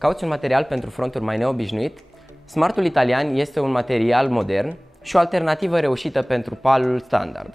Cauți un material pentru fronturi mai neobișnuit? Smartul italian este un material modern și o alternativă reușită pentru palul standard.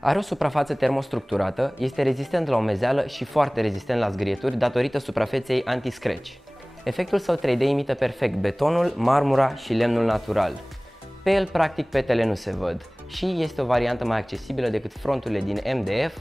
Are o suprafață termostructurată, este rezistent la umezeală și foarte rezistent la zgrieturi datorită suprafeței anti-scratch. Efectul său 3D imită perfect betonul, marmura și lemnul natural. Pe el, practic, petele nu se văd și este o variantă mai accesibilă decât fronturile din MDF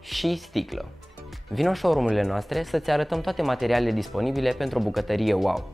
și sticlă. Vino în showroom noastre să-ți arătăm toate materialele disponibile pentru o bucătărie wow!